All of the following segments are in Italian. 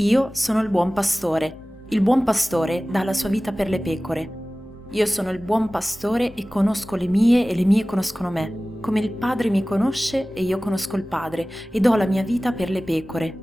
Io sono il buon pastore. Il buon pastore dà la sua vita per le pecore. Io sono il buon pastore e conosco le mie e le mie conoscono me, come il Padre mi conosce e io conosco il Padre e do la mia vita per le pecore.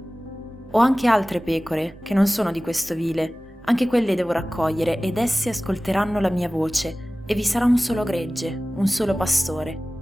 Ho anche altre pecore che non sono di questo vile, anche quelle devo raccogliere ed esse ascolteranno la mia voce e vi sarà un solo gregge, un solo pastore.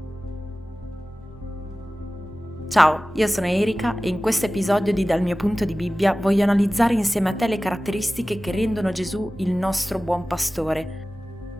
Ciao, io sono Erika e in questo episodio di Dal mio punto di Bibbia voglio analizzare insieme a te le caratteristiche che rendono Gesù il nostro buon pastore.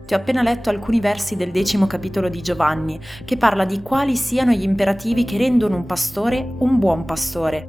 Ti ho appena letto alcuni versi del decimo capitolo di Giovanni, che parla di quali siano gli imperativi che rendono un pastore un buon pastore.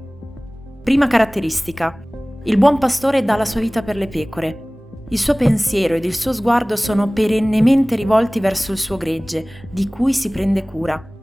Prima caratteristica. Il buon pastore dà la sua vita per le pecore. Il suo pensiero ed il suo sguardo sono perennemente rivolti verso il suo gregge, di cui si prende cura.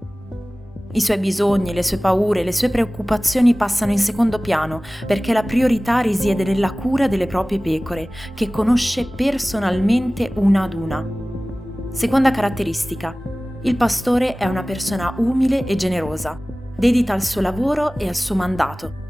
I suoi bisogni, le sue paure, le sue preoccupazioni passano in secondo piano perché la priorità risiede nella cura delle proprie pecore, che conosce personalmente una ad una. Seconda caratteristica. Il pastore è una persona umile e generosa, dedita al suo lavoro e al suo mandato.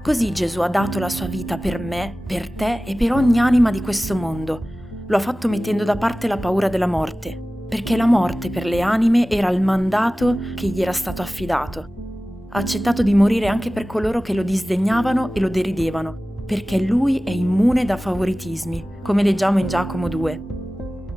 Così Gesù ha dato la sua vita per me, per te e per ogni anima di questo mondo. Lo ha fatto mettendo da parte la paura della morte, perché la morte per le anime era il mandato che gli era stato affidato. Ha accettato di morire anche per coloro che lo disdegnavano e lo deridevano, perché lui è immune da favoritismi, come leggiamo in Giacomo 2.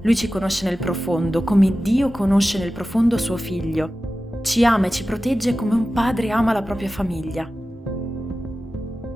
Lui ci conosce nel profondo, come Dio conosce nel profondo suo figlio. Ci ama e ci protegge come un padre ama la propria famiglia.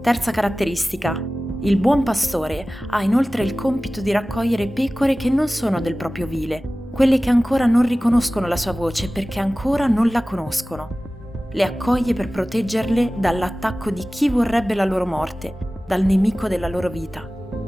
Terza caratteristica. Il buon pastore ha inoltre il compito di raccogliere pecore che non sono del proprio vile, quelle che ancora non riconoscono la sua voce perché ancora non la conoscono. Le accoglie per proteggerle dall'attacco di chi vorrebbe la loro morte, dal nemico della loro vita.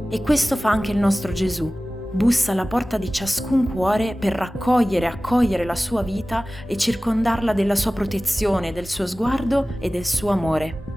E questo fa anche il nostro Gesù. Bussa alla porta di ciascun cuore per raccogliere e accogliere la sua vita e circondarla della sua protezione, del suo sguardo e del suo amore.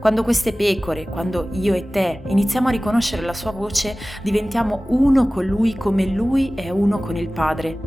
Quando queste pecore, quando io e te iniziamo a riconoscere la sua voce, diventiamo uno con lui come lui è uno con il Padre.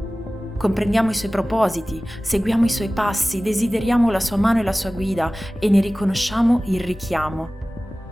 Comprendiamo i suoi propositi, seguiamo i suoi passi, desideriamo la sua mano e la sua guida e ne riconosciamo il richiamo.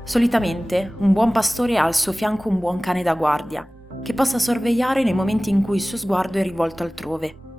Solitamente un buon pastore ha al suo fianco un buon cane da guardia, che possa sorvegliare nei momenti in cui il suo sguardo è rivolto altrove.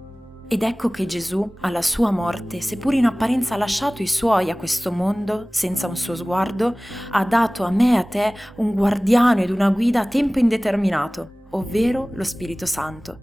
Ed ecco che Gesù, alla sua morte, seppur in apparenza ha lasciato i suoi a questo mondo, senza un suo sguardo, ha dato a me e a te un guardiano ed una guida a tempo indeterminato, ovvero lo Spirito Santo.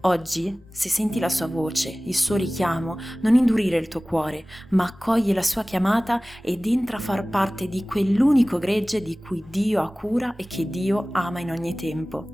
Oggi, se senti la sua voce, il suo richiamo, non indurire il tuo cuore, ma accogli la sua chiamata ed entra a far parte di quell'unico gregge di cui Dio ha cura e che Dio ama in ogni tempo.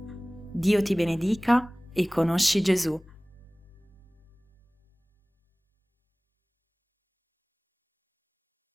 Dio ti benedica e conosci Gesù.